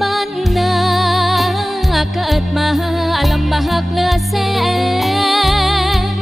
บ้านนาเกิดมาลำบากเลือแสน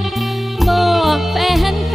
บอกแฟนแฟ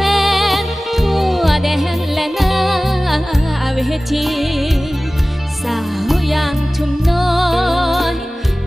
นทั่วแดนและนาเวทีสาวอย่างชุมน้อย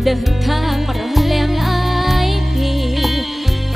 เดินทางรอแล้หลายปี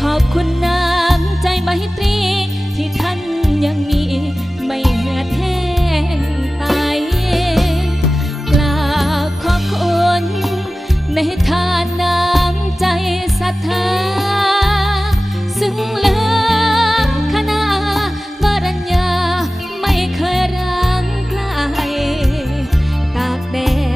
ขอบคุณน้ำใจไมตรีที่ท่านยังมี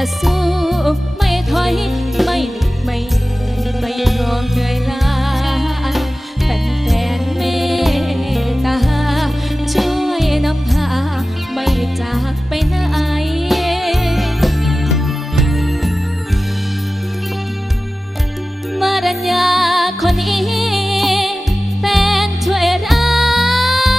จ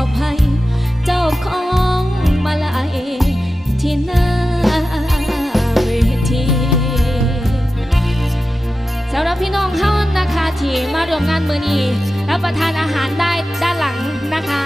อบให้เจ้าของมาลายที่หน้าเวทีสำหรับพี่น้องเฮานะคะที่มาร่วมงานมือนี้รับประทานอาหารได้ด้านหลังนะคะ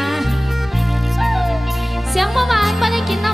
เสียงเมื่อวานไม่ได้กินน้ำ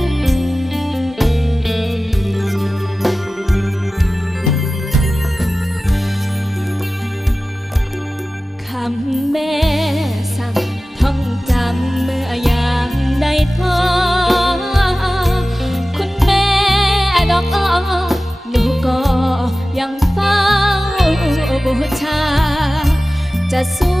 จะสู้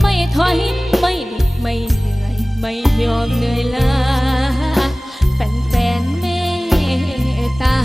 ไม่ถอยไม่หนีไม่เหนื่อยไม่ยอมเหนื่อยล้าเป็นแฟนเมตตา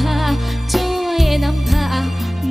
ช่วยนำพา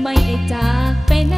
ไม่จากไปไหน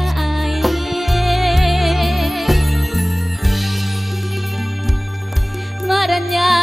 วรัญญา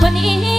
คนนี้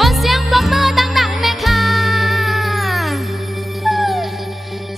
อเสียงปรบมือดังๆเลยค่ะ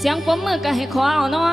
เสียงปรบมือก็ให้ขอเอาเนาะ